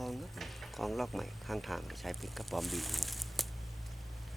ลองครับคลองลอกใหม่ข้างทางใช้เป็นกระป๋อมบี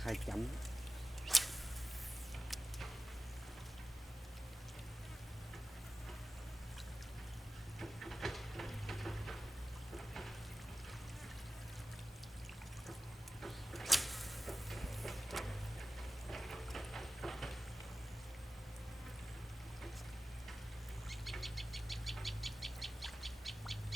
ใครจ้ำ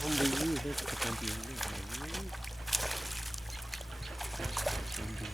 กระป๋อมบีเรียกกระป๋อมบีเรียกอะไรกระป๋อมบี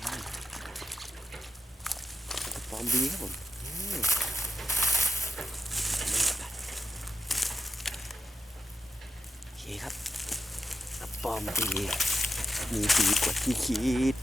กระป๋อมบีครับผมโอเคครับปอมบีมีดีกว่าที่คิด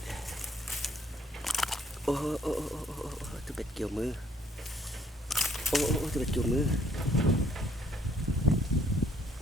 โอ้โหโอ้โหโอ้โหโอ้โหตัวเป็ดเกี่ยวมือโอ้โหโอ้โหตัวเป็ดเกี่ยวมือ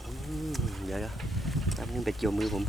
อืม ดี๋ยวแป๊บนึงเป็ดเกี่ยวมือผม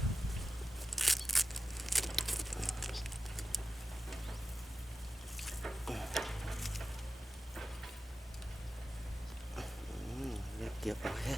เกี่ยวเอาแค่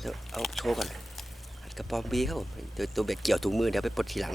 เดี๋ยวเอาโชว์ก่อนหัดกระปอมบีครับผมเดี๋ยวตัวเบ็ดเกี่ยวถุงมือเดี๋ยวไปปลดทีหลัง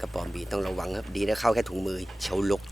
กระปอมบีต้องระวังครับดีนะเข้าแค่ถุงมือเชาลก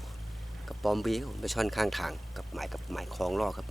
กระปอมบีครับผมไปช่อนข้างทางกับหมายกับหมายคล้องล่อครับ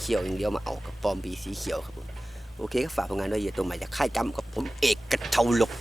เขียวๆอย่างเดียวมาเอากระปอมบีสีเขียวครับผม โอเคก็ฝากผลงานด้วยเยอะตัวใหม่จากค่ายจำกับผมเอกกระเทาลก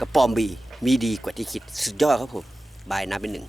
กระปอมบีมีดีกว่าที่คิดสุดยอดครับผมบายนับเป็นหนึ่ง